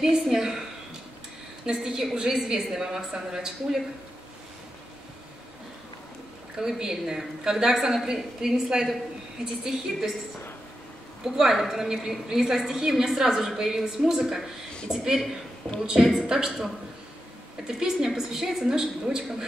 Песня на стихи уже известной вам Оксаны Рачкулик. Колыбельная. Когда Оксана при, принесла эту, эти стихи, то есть буквально вот она мне при, принесла стихи, у меня сразу же появилась музыка, и теперь получается так, что эта песня посвящается нашим дочкам.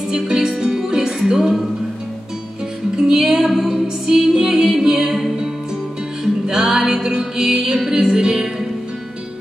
Вместе к листку листок, к небу синее нет, Дали другие презрев,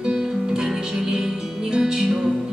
ты не жалей ни о чем.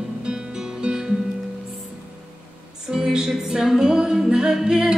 Слышится мой напев,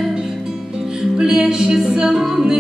плещется лунный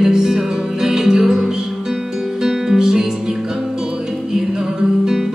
это все найдешь в жизни какой иной?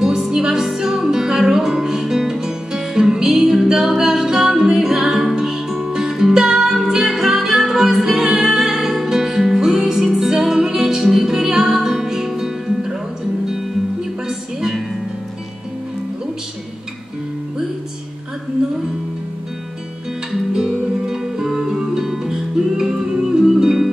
Пусть не во всем хорош мир долгожданный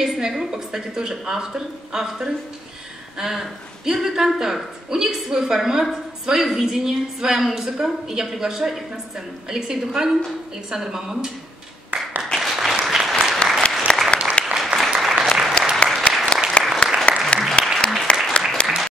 интересная группа, кстати, тоже автор, авторы. Э, Первый контакт. У них свой формат, свое видение, своя музыка, и я приглашаю их на сцену. Алексей Духанин, Александр Мамонов.